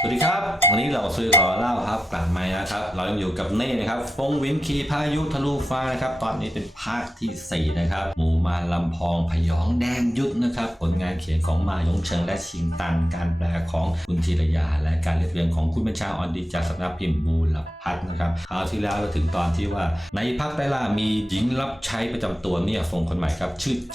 สวัสดีครับ วันนี้เราซื้อขอเล่าครับกลับมานะครับ เรายังอยู่กับเน่นะครับฟงวินคีพายุทะลุฟ้านะครับ ตอนนี้เป็นภาคทีสี่4 นะครับหมู่ มาลำพองพยองแดงยุทธนะครับผลงานเขียนของมายงเชิงและชิงตัน การแปลของคุณธีรยา และการเรียบเรียงของคุณบัญชาออนดีจากสำนักพิมพ์บูรพัฒน์นะครับคราวที่แล้วเราถึงตอนที่ว่า ในพักไต้ล่ามีหญิงรับใช้ประจำตัวเนี่ยฟงคนใหม่ครับ ชื่อเ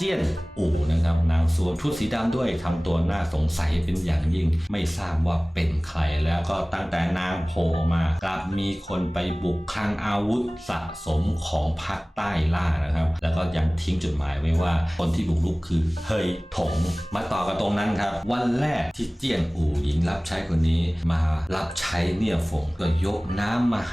จี้ยนอู่นะครับนางสวมชุดสีดำด้วยทำตัวน่าสงสัยเป็นอย่างยิ่ง ไม่ทราบว่าเป็นใครแล้วก็ตั้งแต่นางโผล่มากลับมีคนไปบุกคลังอาวุธสะสมของพักใต้ล่านะครับ แล้วก็ยังทิ้งจดหมายไว้ว่าคนที่บุกรุกคือเฮยถง มาต่อกันตรงนั้นครับ วันแรกที่เจียนอู่หญิงรับใช้คนนี้มารับใช้เนี่ยฝงก็ยกน้ำมาใ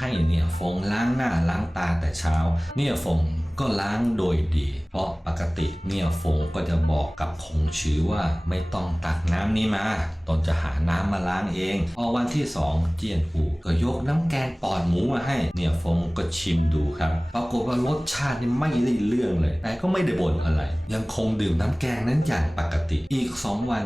ห้เนี่ยฝงล้างหน้าล้างตาแต่เช้า เนี่ยฝง ก็ล้างโดยดี เพราะปกติเนี่ยฟงก็จะบอกกับคงชือว่าไม่ต้องตักน้ำนี้มาตนจะหาน้ำมาล้างเอง พอวันที่สองเจียนอูก็ยกน้ำแกงปอดหมูมาให้ เนี่ยฟงก็ชิมดูครับปรากฏว่ารสชาตินี่ไม่ได้เรื่องเลย แต่ก็ไม่ได้บ่นอะไร ยังคงดื่มน้ำแกงนั้นอย่างปกติ อีกสองวัน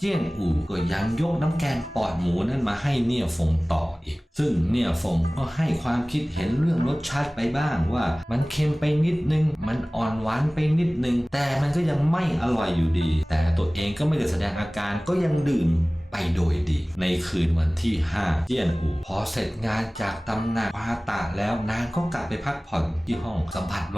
เจียนอูก็ยังยกน้ำแกงปอดหมูนั้นมาให้เนี่ยฟงต่ออีกซึ่งเนี่ยฟงก็ให้ความคิดเห็นเรื่องรสชาติไปบ้างว่า มันเค็มไปนิดนึง มันอ่อนหวานไปนิดนึง แต่มันก็ยังไม่อร่อยอยู่ดี แต่ตัวเองก็ไม่ได้แสดงอาการก็ยังดื่ม ไปโดยดี ในคืนวันที่ 5 เจียนอูพอเสร็จงานจากตำหนักพาตะแล้วนางก็กลับไปพักผ่อนที่ห้องสัมผัสร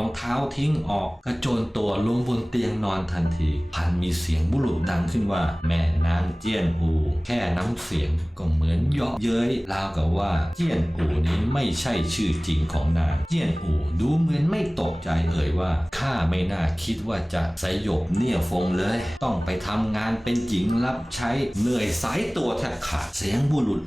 องเท้าทิ้งออก กระโจนตัวลงบนเตียงนอนทันที พันมีเสียงบุรุษดังขึ้นว่า แม่นางเจียนอู แค่น้ำเสียงก็เหมือนเยาะเย้ยราวกับว่าเจียนอูนี้ไม่ใช่ชื่อจริงของนางเจียนอูดูเหมือนไม่ตกใจเอ่ยว่าข้าไม่น่าคิดว่าจะสยบเนี่ยฟงเลย ต้องไปทำงานเป็นหญิงรับใช้เหนื่อยสายตัวแทบขาดเสียงบุรุษ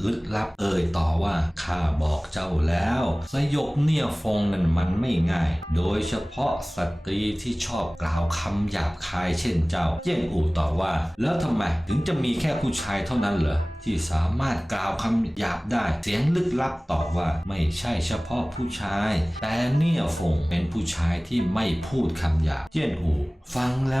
ลึกลับเอ่ยต่อว่าข้าบอกเจ้าแล้ว สยบเนี่ยฟงนั้นมันไม่ง่าย โดยเฉพาะสตรีที่ชอบกล่าวคำหยาบคายเช่นเจ้าเจี้ยนอู่ต่อว่า แล้วทำไมถึงจะมีแค่ผู้ชายเท่านั้นเหรอ ที่สามารถกล่าวคำหยาบได้ เสียงลึกลับตอบว่าไม่ใช่เฉพาะผู้ชาย แต่เนี่ยฟงเป็นผู้ชายที่ไม่พูดคำหยาบเจี้ยนอูฟังแล้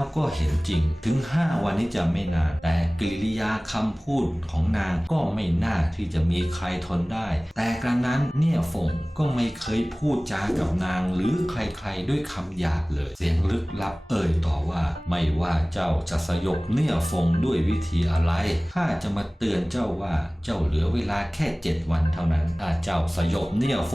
วก็เห็นจริง ถึง 5 วันนี้จะไม่นาน แต่กริยาคำพูดของนางก็ไม่น่าที่จะมีใครทนได้ แต่กระนั้นเนี่ยฟงก็ไม่เคยพูดจากับนางหรือใครๆด้วยคำหยาบเลย เสียงลึกลับเอ่ยต่อว่า ไม่ว่าเจ้าจะสยบเนี่ยฟงด้วยวิธีอะไรข้าจะมาเตือนเจ้าว่าเจ้าเหลือเวลาแค่เจ็ดวันเท่านั้น ถ้าเจ้าสยบเนี่ยฟ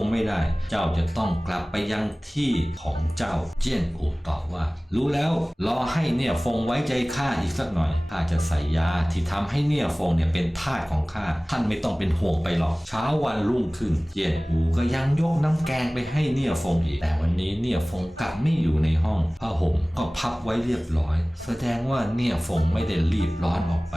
งไม่ได้ เจ้าจะต้องกลับไปยังที่ของเจ้า เจี้ยนอูตอบว่า รู้แล้วรอให้เนี่ยฟงไว้ใจข้าอีกสักหน่อยข้าจะใส่ยาที่ทำให้เนี่ยฟงเนี่ยเป็นทาสของข้าท่านไม่ต้องเป็นห่วงไปหรอก เช้าวันรุ่งขึ้น เจี้ยนอูก็ยังยกน้ำแกงไปให้เนี่ยฟงอีก แต่วันนี้เนี่ยฟงกลับไม่อยู่ในห้องผ้าห่มก็พับไว้เรียบร้อย แสดงว่าเนี่ยฟงไม่ได้รีบร้อนออกไป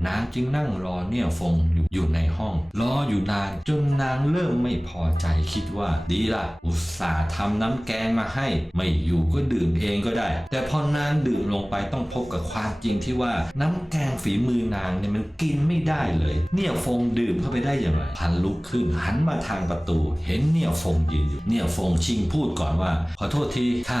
นางจึงนั่งรอเนี่ยฟงอยู่อยู่ในห้อง รออยู่นานจนนางเริ่มไม่พอใจคิดว่า ดีละอุตส่าห์ทำน้ำแกงมาให้ ไม่อยู่ก็ดื่มเองก็ได้ แต่พอนางดื่มลงไปต้องพบกับความจริงที่ว่าน้ำแกงฝีมือนางเนี่ยมันกินไม่ได้เลย เนี่ยฟงดื่มเข้าไปได้อย่างไรพันลุกขึ้นหันมาทางประตู เห็นเนี่ยฟงยืนอยู่ เนี่ยฟงชิงพูดก่อนว่า ขอโทษทีข้า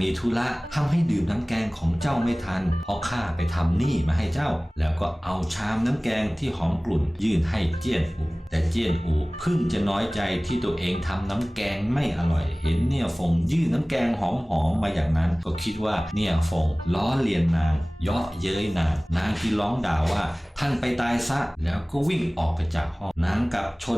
มีธุระทำให้ดื่มน้ำแกงของเจ้าไม่ทันเพราะข้าไปทำหนี้มาให้เจ้า แล้วก็เอาชามน้ำแกงที่หอมกลุ่นยื่นให้เจี้ยนอู แต่เจี้ยนอูเพิ่งจะน้อยใจที่ตัวเองทำน้ำแกงไม่อร่อย เห็นเนี่ยฟงยื่นน้ำแกงหอมๆมาอย่างนั้น ก็คิดว่าเนี่ยฟงล้อเลียนนางเยาะเย้ยนางนางที่ร้องด่าว่าท่านไปตายซะแล้วก็วิ่งออกไปจากห้อง นางกับช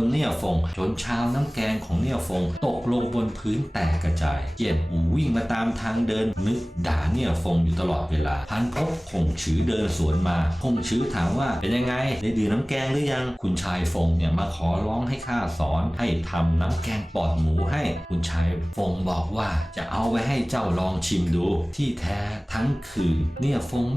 นเนี่ยฟงจนชาวน้ำแกงของเนี่ยฟง ตกลงบนพื้นแตกกระจายเจียนอูวิ่งมาตามทางเดิน นึกด่าเนี่ยฟงอยู่ตลอดเวลา พันพบคงชือเดินสวนมาคงชือถามว่าเป็นยังไงได้ดื่มน้ำแกงหรือยังคุณชายฟงเนี่ยมาขอร้องให้ข้าสอนให้ทำน้ำแกงปอดหมูให้คุณชายฟงบอกว่าจะเอาไว้ให้เจ้าลองชิมดู ที่แท้ทั้งคืนเนี่ยฟงไ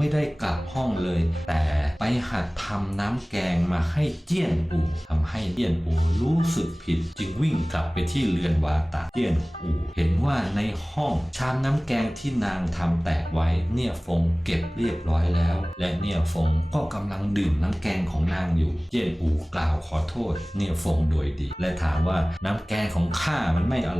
ม่ได้กลับห้องเลย แต่ไปหัดทำน้ำแกงมาให้เจี้ยนอูทำให้เจี้ยนอูรู้สึกผิด จึงวิ่งกลับไปที่เรือนวาตาเจี้ยนอูเห็นว่าในห้องชามน้ำแกงที่นางทำแตกไว้เนี่ยฟงเก็บเรียบร้อยแล้ว และเนี่ยฟงก็กำลังดื่มน้ำแกงของนางอยู่เจี้ยนอูกล่าวขอโทษ เนี่ยฟงโดยดี และถามว่าน้ำแกงของข้ามันไม่อ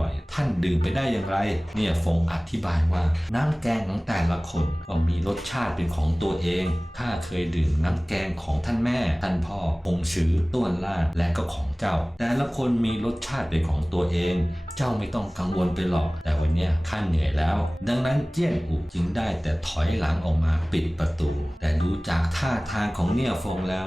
ร่อย ท่านดื่มไปได้อย่างไร เนี่ยฟงอธิบายว่าน้ำแกงของแต่ละคนก็มีรสชาติเป็นของตัวเองข้าเคยดื่มน้ำแกงของท่านแม่ท่านพ่อพงชือต้วนล่าและก็ของเจ้า แต่ละคนมีรสชาติเป็นของตัวเอง เจ้าไม่ต้องกังวลไปหรอก แต่วันนี้ข้าเหนื่อยแล้ว ดังนั้นเจี้ยนอูจึงได้แต่ถอยหลังออกมาปิดประตู แต่ดูจากท่าทางของเนี่ยฟงแล้ว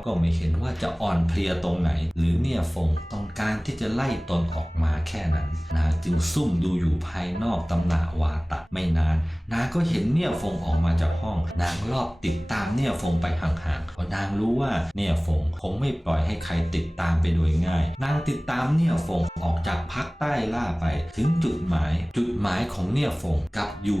ก็ไม่เห็นว่าจะอ่อนเพลียตรงไหน หรือเนี่ยฟงต้องการที่จะไล่ตนออกมาแค่นั้น นางจึงซุ่มดูอยู่ภายนอกตำหนาวาตะไม่นาน นางก็เห็นเนี่ยฟงออกมาจากห้อง นางรอบติดตามเนี่ยฟงไปห่างๆเพราะนางรู้ว่าเนี่ยฟงคงไม่ปล่อยให้ใครติดตามไปโดยง่าย นางติดตามเนี่ยฟงออกจากพักใต้ล่าไปถึงจุดหมาย จุดหมายของเนี่ยฟงกลับอยู่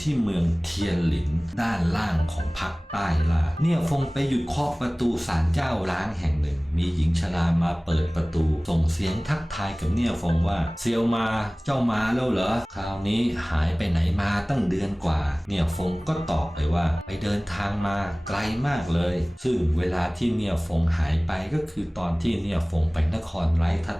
ที่เมืองเทียนหลินด้านล่างของพักใต้ล่าเนี่ยฟงไปหยุดเคาะประตูศาลเจ้าล้างแห่งหนึ่ง มีหญิงชรามาเปิดประตู ส่งเสียงทักทายกับเนี่ยฟงว่าเซียวมาเจ้ามาแล้วเหรอคราวนี้หายไปไหนมาตั้งเดือนกว่า เนี่ยฟงก็ตอบไปว่า ไปเดินทางมาไกลมากเลย ซึ่งเวลาที่เนี่ยฟงหายไปก็คือตอนที่เนี่ยฟงไปนครไร้ทัด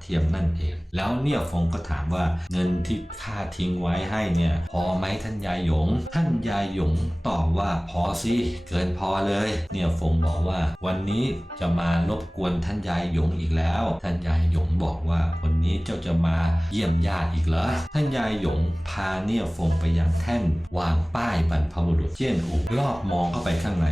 เทียมนั่นเอง แล้วเนี่ยฟงก็ถามว่าเงินที่ข้าทิ้งไว้ให้เนี่ยพอไหมท่านยายหยง ท่านยายหยงตอบว่าพอสิเกินพอเลย เนี่ยฟงบอกว่า วันนี้จะมารบกวนท่านยายหยงอีกแล้ว ท่านยายหยงบอกว่าวันนี้เจ้าจะมาเยี่ยมญาติอีกเหรอท่านยายหยงพาเนี่ยฟงไปยังแท่นวางป้ายบรรพบุรุษเจียนอูรอบมองเข้าไปข้างใน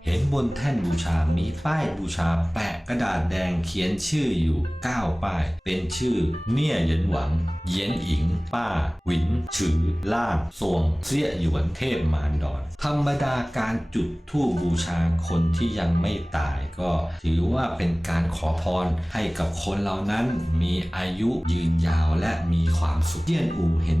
เห็นบนแท่นบูชา มีป้ายบูชา แปะกระดาษแดงเขียนชื่ออยู่ 9 ป้าย เป็นชื่อเนี่ยเหยินหวัง เยียนอิงป้า หวินฉือ ล่างสวงเสี้ยหยวนเทพมารดอนธรรมดาการจุดธูปบูชาคนที่ยังไม่ตายก็ถือว่าเป็นการขอพรให้กับคนเหล่านั้นมีอายุยืนยาวและมีความสุขเจี้ยนอูเห็น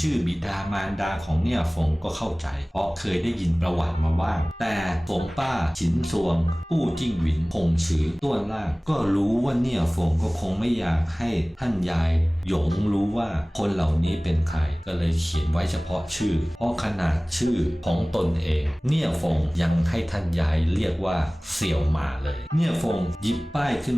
ชื่อบิดามารดาของเนี่ยฟงก็เข้าใจ เพราะเคยได้ยินประวัติมาบ้าง แต่ฟงป้าฉินซวงปู้จิ้งหวินพงฉือต้วนล่าง ก็รู้ว่าเนี่ยฟงก็คงไม่อยากให้ท่านยายหยงรู้ว่าคนเหล่านี้เป็นใคร ก็เลยเขียนไว้เฉพาะชื่อ เพราะขนาดชื่อของตนเอง เนี่ยฟงยังให้ท่านยายเรียกว่าเสี่ยวมาเลย เนี่ยฟงยิบป้ายขึ้น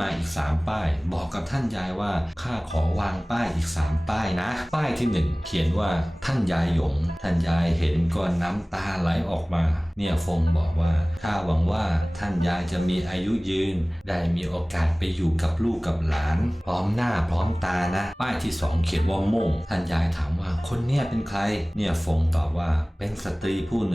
มาอีก 3 ป้าย บอกกับท่านยายว่าข้าขอวางป้ายอีก 3 ป้ายนะ ป้ายที่ 1 เขียนว่าท่านยายหยง ท่านยายเห็นก็น้ำตาไหลออกมาเนี่ยฟงบอกว่า ข้าหวังว่าท่านยายจะมีอายุยืน ได้มีโอกาสไปอยู่กับลูกกับหลาน พร้อมหน้าพร้อมตานะ ป้ายที่สองเขียนว่าม่งท่านยายถามว่าคนเนี้ยเป็นใคร เนี่ยฟงตอบว่าเป็นสตรีผู้ห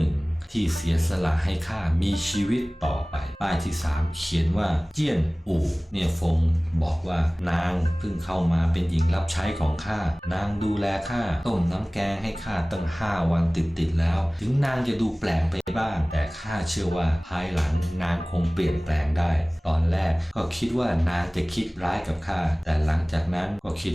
นึ่ง ที่เสียสละให้ข้ามีชีวิตต่อไป ป้ายที่ 3 เขียนว่าเจี้ยนอู่เนี่ยฟงบอกว่านางเพิ่งเข้ามาเป็นหญิงรับใช้ของข้า นางดูแลข้าต้มน้ำแกงให้ข้าตั้ง 5 วันติดๆแล้ว ถึงนางจะดูแปลกไปบ้าง แต่ข้าเชื่อว่าภายหลังนางคงเปลี่ยนแปลงได้ ตอนแรกก็คิดว่านางจะคิดร้ายกับข้าแต่หลังจากนั้นก็คิด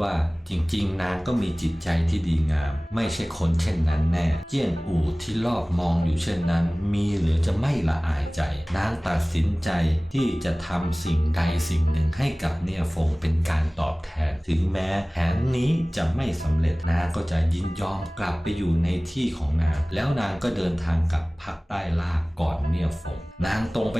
ว่าจริง ๆ นางก็มีจิตใจที่ดีงาม ไม่ใช่คนเช่นนั้นแน่ เจี้ยนอู่ที่รอบมองอยู่เช่นนั้นมีหรือจะไม่ละอายใจ นางตัดสินใจที่จะทำสิ่งใดสิ่งหนึ่งให้กับเนี่ยฟงเป็นการตอบแทน ถึงแม้แผนนี้จะไม่สำเร็จนางก็จะยินยอมกลับไปอยู่ในที่ของนาง แล้วนางก็เดินทางกลับพักใต้ลากก่อนเนี่ยฟง นางตรงไป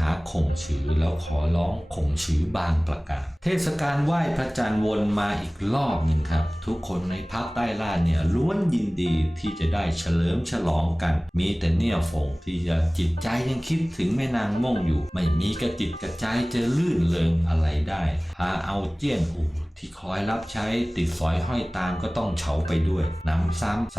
หาขงฉือแล้วขอร้องขงฉือบางประการเทศกาลไหว้พระจันทร์วนมาอีกรอบหนึ่งครับ ทุกคนในพักใต้ล่าเนี่ยล้วนยินดีที่จะได้เฉลิมฉลองกัน มีแต่เนี่ยฟงที่จะจิตใจยังคิดถึงแม่นางม่งอยู่ ไม่มีกระจิตกระใจจะลื่นเริงอะไรได้พาเอาเจี้ยนอู่ที่คอยรับใช้ติดสอยห้อยตามก็ต้องเฉาไปด้วยนำซ้ำส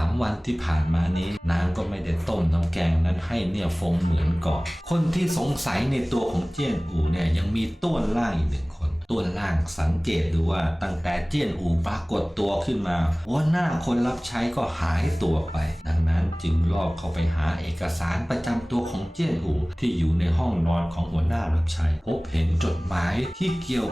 ามวันที่ผ่านมานี้นางก็ไม่ได้ต้มน้ำแกงนั้นให้เนี่ยฟงเหมือนก่อนคนที่ที่สงสัยในตัวของเจี้ยนอู่เนี่ยยังมีต้วนล่างอีกหนึ่งคน ต้วนล่างสังเกตดูว่าตั้งแต่เจี้ยนอู่ปรากฏตัวขึ้นมาว่าหน้าคนรับใช้ก็หายตัวไป ดังนั้นจึงลอบเข้าไปหาเอกสารประจำตัวของเจี้ยนอู่ที่อยู่ในห้องนอนของหัวหน้ารับใช้พบเห็นจดหมายที่เกี่ยว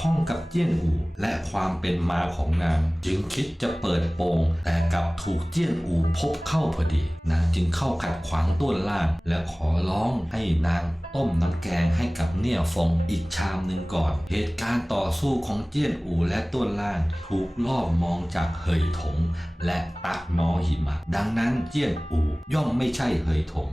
ข้องกับเจี้ยนอู่และความเป็นมาของนาง จึงคิดจะเปิดโปง แต่กลับถูกเจี้ยนอู่พบเข้าพอดี นางจึงเข้าขัดขวางต้นล่าง และขอร้องให้นางต้มน้ำแกงให้กับเนี่ยฟงอีกชามหนึ่งก่อน เหตุการณ์ต่อ่อสู้ของเจี้ยนอู่และต้นล่างถูกลอบมองจากเหยถง และตักมอหิมะ ดังนั้นเจี้ยนอู่ย่อมไม่ใช่เฮยถง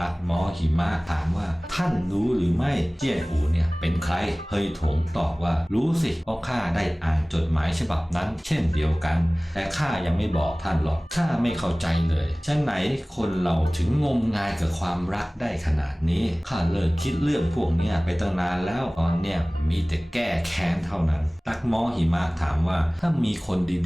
ตักมอหิมะถามว่า ท่านรู้หรือไม่เจี้ยนอูเนี่ยเป็นใครเฮยถงตอบว่ารู้สิเพราะข้าได้อ่านจดหมายฉบับนั้น เช่นเดียวกัน แต่ข้ายังไม่บอกท่านหรอกข้าไม่เข้าใจเลยฉะไหนคนเราถึงงมงายกับความรักได้ขนาดนี้ข้าเลิกคิดเรื่องพวกเนี้ยไปตั้งนานแล้วตอนเนี้ยมีแต่แก้แค้นเท่านั้นตักหมอหิมะถามว่าถ้ามีคน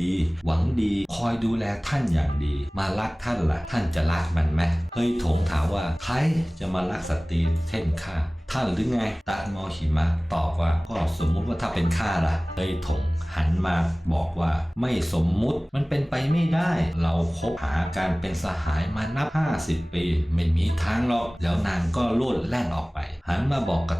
ดีๆ หวังดีคอยดูแลท่านอย่างดี มารักท่านล่ะ ท่านจะรักมันไหมเฮ้ยถงถามว่าใครจะมารักสตรีเช่นข้า ท่านหรือไงตักมอหิมะตอบว่าก็สมมุติว่าถ้าเป็นข้าล่ะเฮ้ยถงหันมาบอกว่า ไม่สมมุติมันเป็นไปไม่ได้ เราคบหาการเป็นสหายมานับ 50 ปี ไม่มีทางหรอกแล้วนางก็โลดแล่นออกไป หันมาบอกกับ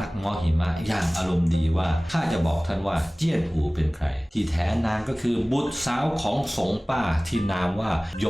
ตักมอหิมะอย่างอารมณ์ดีว่าข้าจะบอกท่านว่าเจี้ยนอูเป็นใคร ที่แท้นางก็คือบุตรสาวของสงป้าที่นามว่าโย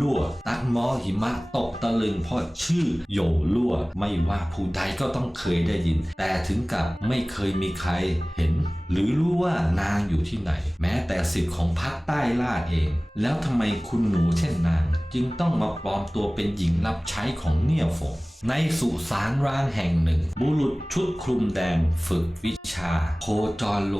ลั่วตักมอหิมะตกตะลึงเพราะชื่อโยลั่วไม่ว่าผู้ใดก็ต้องเคยได้ยิน แต่ถึงกับไม่เคยมีใครเห็น หรือรู้ว่านางอยู่ที่ไหน แม้แต่สิทธิ์ของพรรคใต้ล่าเอง แล้วทำไมคุณหนูเช่นนาง จึงต้องมาปลอมตัวเป็นหญิงรับใช้ของเนี่ยฝง ในสุสานร้างแห่งหนึ่ง บุรุษชุดคลุมแดงฝึกวิชา โคจรล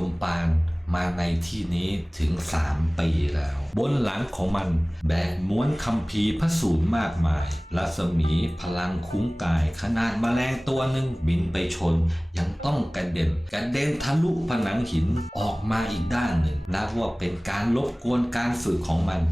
มปานมาในที่นี้ถึง 3 ปีแล้ว บนหลังของมันแบกม้วนคัมภีพระสูตรมากมาย รัศมีพลังคุ้มกาย ขนาดแมลงตัวหนึ่งบินไปชน ยังต้องกระเด็นกระเด็นทะลุผนังหินออกมาอีกด้านหนึ่งนับว่าเป็นการลบกวนการฝึกของมัน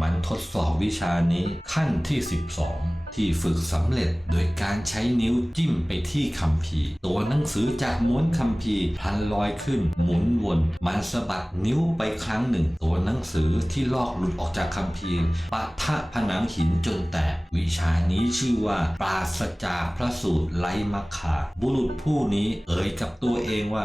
มันทดสอบวิชานี้ขั้นที่ 12 ที่ฝึกสำเร็จโดยการใช้นิ้วจิ้มไปที่คัมภีร์ตัวหนังสือจากม้วนคัมภีร์พลันลอยขึ้น หมุนวนมันสะบัดนิ้วไปครั้งหนึ่ง ตัวหนังสือที่ลอกหลุดออกจากคัมภีร์ปะทะผนังหินจนแตกวิชานี้ชื่อว่าปราศจากพระสูตรไลมัคคาบุรุษผู้นี้เอ่ยกับตัวเองว่า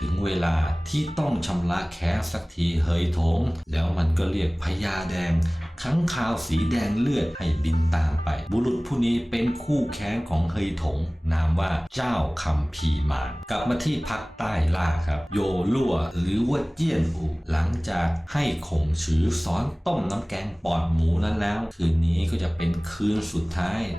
ถึงเวลาที่ต้องชำระแค้นสักทีเฮยโถง แล้วมันก็เรียกพญาแดง ขังคาวสีแดงเลือดให้บินตามไป บุรุษผู้นี้เป็นคู่แค้นของเฮยถง นามว่าเจ้าคำพีมาน กลับมาที่พักใต้ล่าครับ โยลั่วหรือว่าเจี้ยนอูหลังจากให้ขงฉือสอนต้มน้ำแกงปอดหมูนั้นแล้ว คืนนี้ก็จะเป็นคืนสุดท้าย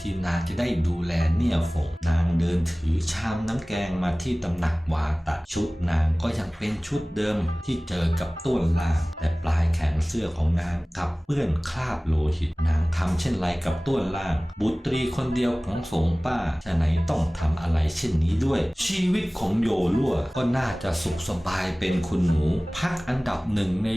ที่นางจะได้ดูแลเนี่ยฝงนางเดินถือือชามน้ำแกงมาที่ตำหนักวาตะชุดนางก็ยังเป็นชุดเดิมที่เจอกับต้นล่าง แต่ปลายแขนเสื้อของนางกับเปื้อนคราบโลหิตนางทำเช่นไรกับต้นล่าง บุตรีคนเดียวของสงป้าจะไหนต้องทำอะไรเช่นนี้ด้วย ชีวิตของโยลั่วก็น่าจะสุขสบายเป็นคุณหนู พักอันดับหนึ่งใน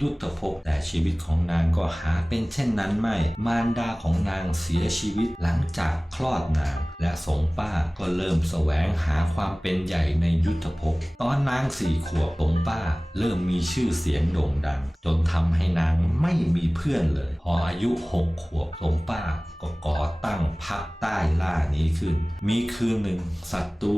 ยุทธภพแต่ชีวิตของนางก็หาเป็นเช่นนั้นไม่ มารดาของนางเสียชีวิตหลังจากคลอดนาง และสงป้าก็เริ่มแสววงหาความเป็นใหญ่ในยุทธภพ ตอนนางสี่ขวบสงป้า เริ่มมีชื่อเสียงโด่งดัง จนทำให้นางไม่มีเพื่อนเลย พออายุหกขวบสงป้าก็ก่อตั้งพักใต้ล่านี้ขึ้น มีคืนหนึ่งศัตรู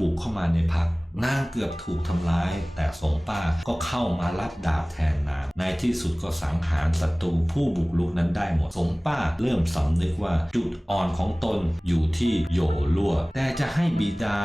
บุกเข้ามาในพัก นางเกือบถูกทำร้าย แต่สงป้าก็เข้ามารับดาบแทนนางในที่สุดก็สังหารศัตรูผู้บุกรุกนั้นได้หมด สงป้าเริ่มสำนึกว่าจุดอ่อนของตนอยู่ที่โยลั่วแต่จะให้บิดา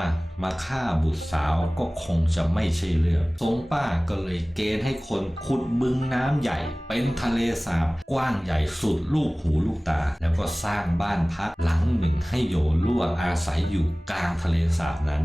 มาฆ่าบุตรสาวก็คงจะไม่ใช่เรื่องสงป้าก็เลยเกณฑ์ให้คนขุดบึงน้ำใหญ่ เป็นทะเลสาบกว้างใหญ่สุดลูกหูลูกตา แล้วก็สร้างบ้านพักหลังหนึ่งให้โยลั่วอาศัยอยู่กลางทะเลสาบนั้น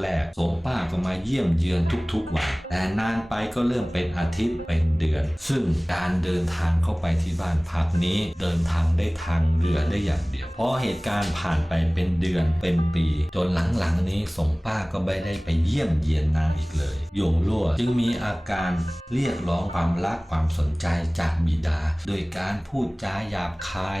แรกๆสงป้าก็มาเยี่ยมเยือนทุกๆวันแต่นานไปก็เริ่มเป็นอาทิตย์เป็นเดือน ซึ่งการเดินทางเข้าไปที่บ้านพักนี้เดินทางได้ทางเรือได้อย่างเดียว เพราะเหตุการณ์ผ่านไปเป็นเดือนเป็นปี จนหลังๆนี้สงป้าก็ไม่ได้ไปเยี่ยมเยียนนางอีกเลยโยงลั่วจึงมีอาการเรียกร้องความรักความสนใจจากบิดา โดยการพูดจาหยาบคาย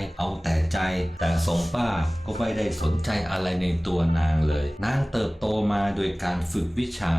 เอาแต่ใจ แต่สงป้าก็ไม่ได้สนใจอะไรในตัวนางเลย นางเติบโตมาโดยการฝึกวิชา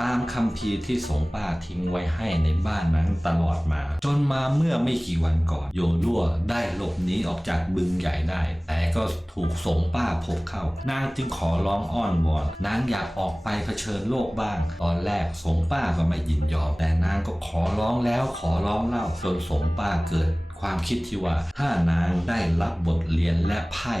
ตามคำพีที่สงป้าทิ้งไว้ให้ในบ้านนั้นตลอดมา จนมาเมื่อไม่กี่วันก่อนโยลั่วได้หลบหนีออกจากบึงใหญ่ได้ แต่ก็ถูกสงป้าพบเข้า นางจึงขอร้องอ้อนวอนนางอยากออกไปเผชิญโลกบ้าง ตอนแรกสงป้าก็ไม่ยินยอม แต่นางก็ขอร้องแล้วขอร้องเล่าจนสงป้าเกิด ความคิดที่ว่าถ้านางได้รับบทเรียนและพ่าย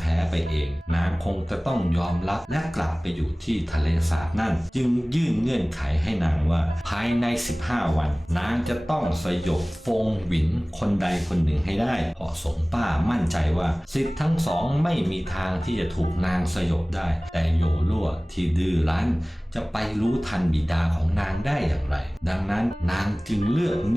แพ้ไปเอง นางคงจะต้องยอมรับและกลับไปอยู่ที่ทะเลสาบนั่น จึงยื่นเงื่อนไขให้นางว่า ภายใน 15 วัน นางจะต้องสยบฟงหวินคนใดคนหนึ่งให้ได้เพราะสงป้ามั่นใจว่าสิทธิ์ทั้งสองไม่มีทางที่จะถูกนางสยบได้ แต่โยลั่วที่ดื้อรั้นจะไปรู้ทันบิดาของนางได้อย่างไร ดังนั้นนางจึงเลือกเ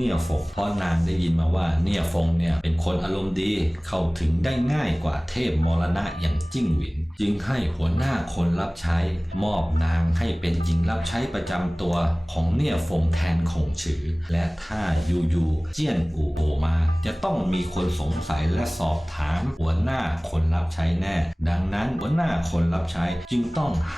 นี่ยฟงเพราะนางได้ยินมาว่าเนี่ยฟงเนี่ยเป็นคนอารมณ์ดีเข้าถึงได้ง่ายกว่าเทพมรณะอย่างจิ้งหวิน จึงให้หัวหน้าคนรับใช้ มอบนางให้เป็นหญิงรับใช้ประจำตัวของเนี่ยฟงแทนคงฉือ และถ้าอยูยูเจี้ยนอูโผลมา จะต้องมีคนสงสัยและสอบถาม หัวหน้าคนรับใช้แน่ ดังนั้นหัวหน้าคนรับใช้จึงต้องห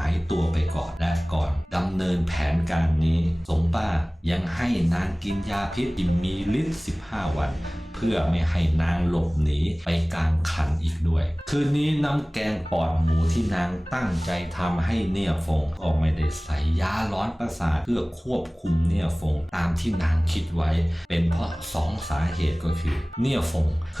ายตัวไปก่อนและก่อนดำเนินแผนการนี้สงป้า ยังให้นางกินยาพิษที่มีฤทธิ์15 วัน เพื่อไม่ให้นางหลบหนีไปกลางคันอีกด้วย คืนนี้น้ำแกงปอดหมูที่นางตั้งใจทำให้เนี่ยฟงก็ไม่ได้ใส่ยาร้อนประสาทเพื่อควบคุมเนี่ยฟงตามที่นางคิดไว้ เป็นเพราะสองสาเหตุก็คือ เนี่ยฟงเค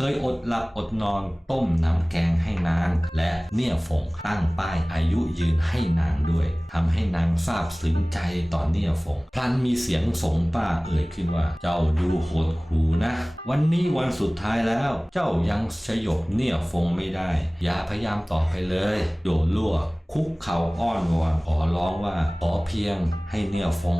ยอดหลับอดนอนต้มน้ำแกงให้นาง และเนี่ยฟงตั้งป้ายอายุยืนให้นางด้วยทำให้นางซาบซึ้งใจต่อเนี่ยฟงพลันมีเสียงสงป้าเอ่ยขึ้นว่า เจ้าดูโหดหูนะ วันนี้วันสุดท้ายแล้ว เจ้ายังสยบเนี่ยฟงไม่ได้ อย่าพยายามต่อไปเลย โดลั่ว คุกเข่าอ้อนวอนขอร้องว่าขอเพียงให้เนี่ยฟง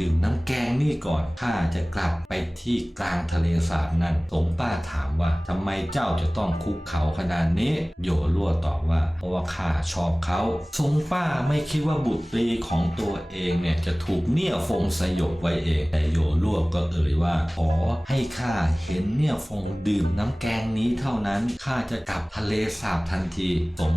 ดื่มน้ำแกงนี่ก่อนข้าจะกลับไปที่กลางทะเลสาบนั่นสงป้าถามว่าทำไมเจ้าจะต้องคุกเข่าขนาดนี้ โยลั่วตอบว่า เพราะว่าข้าชอบเขาสงป้าไม่คิดว่าบุตรีของตัวเองเนี่ยจะถูกเนี่ยฟงสยบไว้เอง แต่โยลั่วก็เอ่ยว่าขอให้ข้าเห็นเนี่ยฟงดื่มน้ำแกงนี้เท่านั้นข้าจะกลับทะเลสาบทันทีสง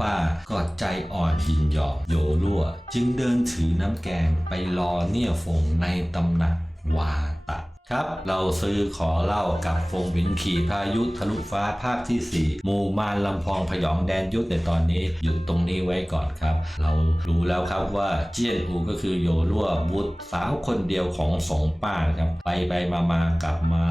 ป้าก็ใจอ่อนยินยอมโยลั่วจึงเดินถือน้ำแกงไปรอเนี่ยฟงในตำหนักวาตะครับ เราซื้อขอเล่ากับฟงหวินขี่พายุทะลุฟ้าภาคที่ 4 มูมารลำพองพยองแดนยุทธในตอนนี้หยุดตรงนี้ไว้ก่อนครับ เรารู้แล้วครับว่าเจียนอูก็คือโยลั่วบุตรสาวคนเดียวของสองป้านครับ ไปไปมามากลับมา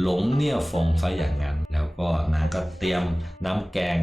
หลงเนี่ยฟงซะอย่างนั้น แล้วก็นางก็เตรียมน้ำแกง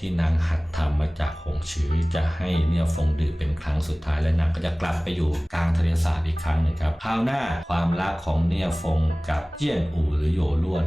ที่นางหัดทำมาจากหงชือจะให้เนี่ยฟงดือเป็นครั้งสุดท้ายและนางก็จะกลับไปอยู่กลางทะเลสาบอีกครั้งหนึ่งครับคราวหน้าความรักของเนี่ยฟงกับเจี้ยนอู่หรือโยล้วน